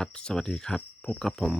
ครับ สวัสดีครับ พบกับผม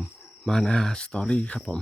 มานาสตอรี่ครับผม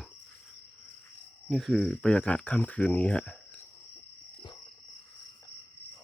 นี่คือบรรยากาศค่ำคืนนี้ฮะ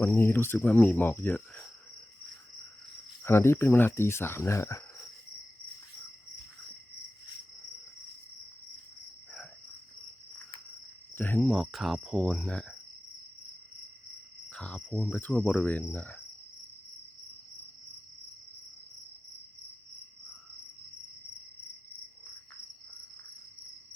วันนี้รู้สึกว่ามีหมอกเยอะ ขณะนี้เป็นเวลาตีสามนะฮะ จะเห็นหมอกขาวโพลนนะ ขาวโพลนไปทั่วบริเวณนะ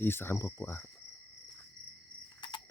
ตีสามกว่า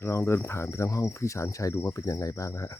ลองเดินผ่านไปทางห้องพี่ชานชัยดูว่าเป็นยังไงบ้างนะฮะ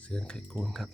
เสียงไข่โกนครับ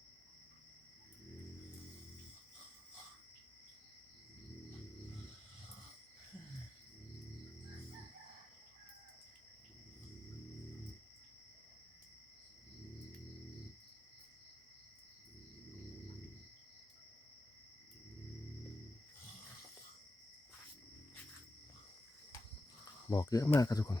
บอกเยอะมากครับทุกคน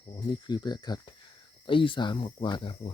โอ้นี่คือบรรยากาศตีสามกว่านะครับทุก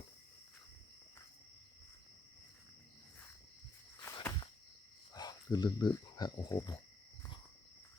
คนลึกๆฮะโอ้โห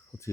โทษที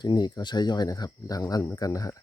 ที่นี่ก็ใช้ย่อยนะครับ ดังลั่นเหมือนกันนะฮะ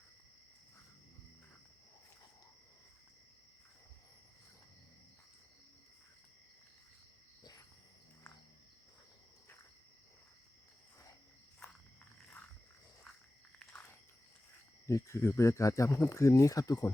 นี่คือบรรยากาศยามค่ำคืนนี้ครับทุกคน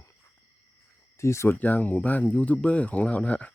ที่สวนยางหมู่บ้านยูทูบเบอร์ของเรานะฮะอะ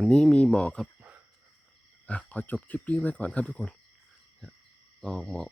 วันนี้มีหมอกครับอะขอจบคลิปนี้ไว้ก่อนครับทุกคนเนี่องหมอก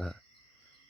นะ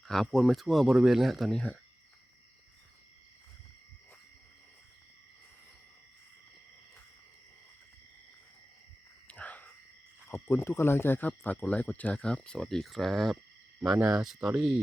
หาโพลไปทั่วบริเวณแล้วฮะตอนนี้ฮะขอบคุณทุกกำลังใจครับ ฝากกดไลค์ กดแชร์ครับ สวัสดีครับ มานาสตอรี่